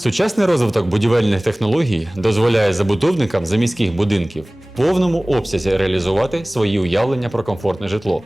Сучасний розвиток будівельних технологій дозволяє забудовникам заміських будинків в повному обсязі реалізувати свої уявлення про комфортне житло.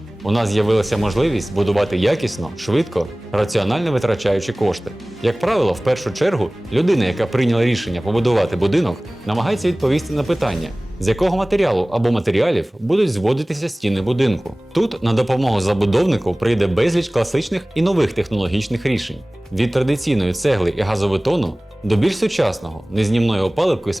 У нас з'явилася можливість будувати якісно, швидко, раціонально витрачаючи кошти. Як правило, в першу чергу людина, яка прийняла рішення побудувати будинок, намагається відповісти на питання, з якого матеріалу або матеріалів будуть зводитися стіни будинку. Тут на допомогу забудовнику прийде безліч класичних і нових технологічних рішень від традиційної цегли і газобетону до більш сучасного незнімної опаливки з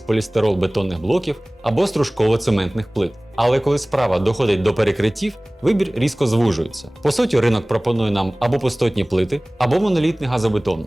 полістирол-бетонних блоків або стружково-цементних плит. Але коли справа доходить до перекриттів, вибір різко звужується. По суті, ринок пропонує нам або пустотні плити, або монолітний газобетон.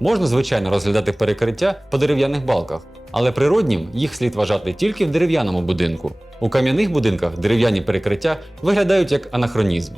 Можна, звичайно, розглядати перекриття по дерев'яних балках, але природнім їх слід вважати тільки в дерев'яному будинку. У кам'яних будинках дерев'яні перекриття виглядають як анахронізм.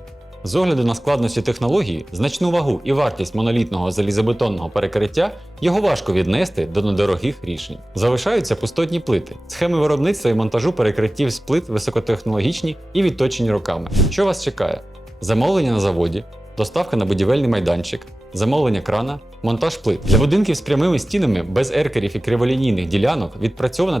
З огляду на складності технології, значну вагу і вартість монолітного залізобетонного перекриття його важко віднести до недорогих рішень. Залишаються пустотні плити. Схеми виробництва і монтажу перекриттів з плит високотехнологічні і відточені роками. Що вас чекає? Замовлення на заводі, доставка на будівельний майданчик, замовлення крана, монтаж плит. Для будинків з прямими стінами без еркерів і криволінійних ділянок відпрацьована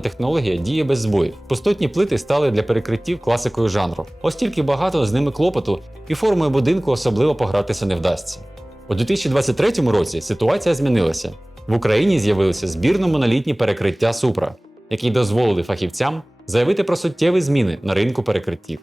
технологія діє без збоїв. Пустотні плити стали для перекриттів класикою жанру. Ось тільки багато з ними клопоту і формою будинку особливо погратися не вдасться. У 2023 році ситуація змінилася. В Україні з'явилися збірно-монолітні перекриття Супра, які дозволили фахівцям заявити про суттєві зміни на ринку перекриттів.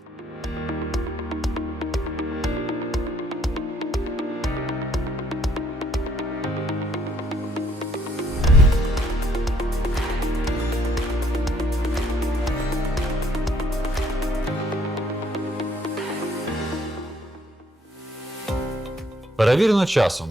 Перевірено часом.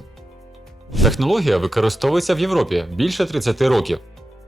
Технологія використовується в Європі більше 30 років.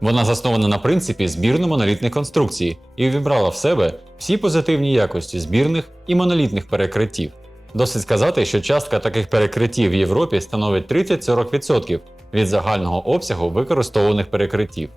Вона заснована на принципі збірно-монолітних конструкцій і вібрала в себе всі позитивні якості збірних і монолітних перекриттів. Досить сказати, що частка таких перекриттів в Європі становить 30-40% від загального обсягу використовуваних перекриттів.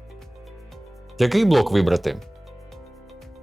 Який блок вибрати?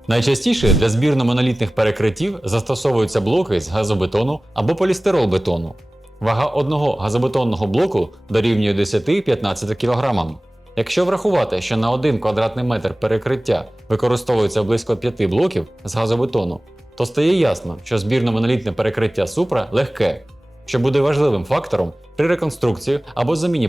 Найчастіше для збірно-монолітних перекриттів застосовуються блоки з газобетону або полістиролбетону. Вага одного газобетонного блоку дорівнює 10-15 кг. Якщо врахувати, що на 1 квадратний метр перекриття використовується близько 5 блоків з газобетону, то стає ясно, що збірно-монолітне перекриття Супра легке, що буде важливим фактором при реконструкції або заміні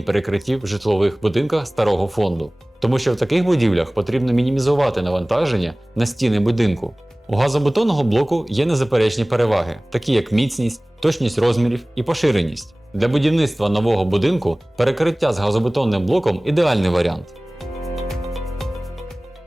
перекриттів в житлових будинках старого фонду. Тому що в таких будівлях потрібно мінімізувати навантаження на стіни будинку. У газобетонного блоку є незаперечні переваги, такі як міцність, точність розмірів і поширеність. Для будівництва нового будинку перекриття з газобетонним блоком ідеальний варіант.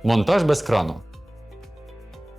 Монтаж без крану.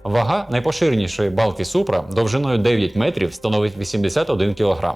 Вага найпоширенішої балки Супра довжиною 9 метрів становить 81 кг.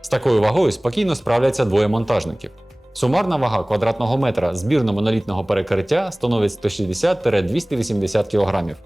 З такою вагою спокійно справляться двоє монтажників. Сумарна вага квадратного метра збірно-монолітного перекриття становить 160-280 кг,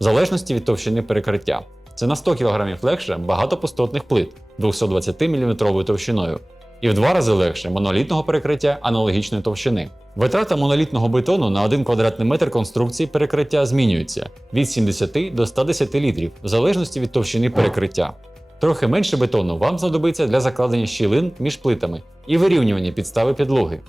в залежності від товщини перекриття. Це на 100 кг легше багатопустотних плит 220 мм товщиною, і в два рази легше монолітного перекриття аналогічної товщини. Витрата монолітного бетону на 1 квадратний метр конструкції перекриття змінюється від 70 до 110 літрів в залежності від товщини перекриття. Трохи менше бетону вам знадобиться для закладення щілин між плитами і вирівнювання підстави підлоги.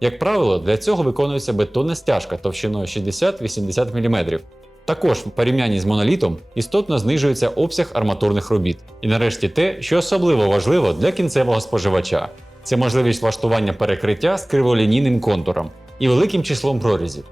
Як правило, для цього виконується бетонна стяжка товщиною 60-80 мм. Також в порівнянні з монолітом істотно знижується обсяг арматурних робіт. І нарешті те, що особливо важливо для кінцевого споживача це можливість влаштування перекриття з криволінійним контуром і великим числом прорізів.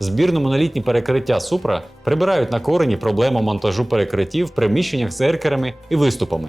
Збірно-монолітні перекриття Супра прибирають на корені проблему монтажу перекриттів в приміщеннях з еркерами і виступами.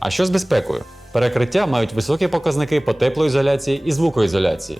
А що з безпекою? Перекриття мають високі показники по теплоізоляції і звукоізоляції.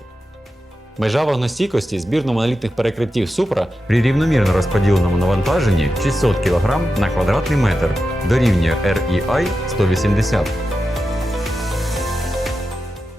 Межа вогнестійкості збірно-монолітних перекриттів Супра при рівномірно розподіленому навантаженні 600 кг на квадратний метр дорівнює REI 180.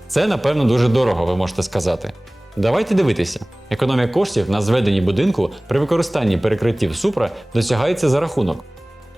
Це, напевно, дуже дорого, ви можете сказати. Давайте дивитися. Економія коштів на зведенні будинку при використанні перекриттів Супра досягається за рахунок.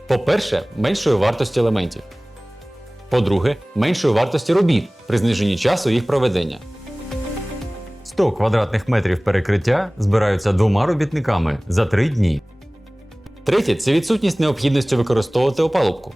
По-перше, меншої вартості елементів. По-друге, меншої вартості робіт при зниженні часу їх проведення. 100 квадратних метрів перекриття збираються двома робітниками за 3 дні. Третє це відсутність необхідності використовувати опалубку.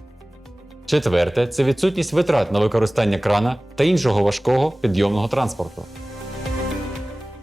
Четверте це відсутність витрат на використання крана та іншого важкого підйомного транспорту.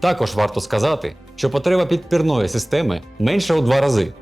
Також варто сказати, що потреба підпірної системи менша у два рази.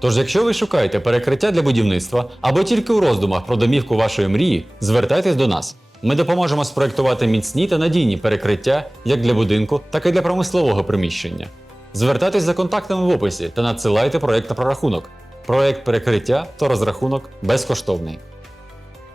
Тож, якщо ви шукаєте перекриття для будівництва або тільки у роздумах про домівку вашої мрії, звертайтесь до нас. Ми допоможемо спроектувати міцні та надійні перекриття як для будинку, так і для промислового приміщення. Звертайтесь за контактами в описі та надсилайте проєкт на прорахунок. Проєкт перекриття та розрахунок безкоштовний.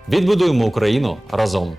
Відбудуємо Україну разом!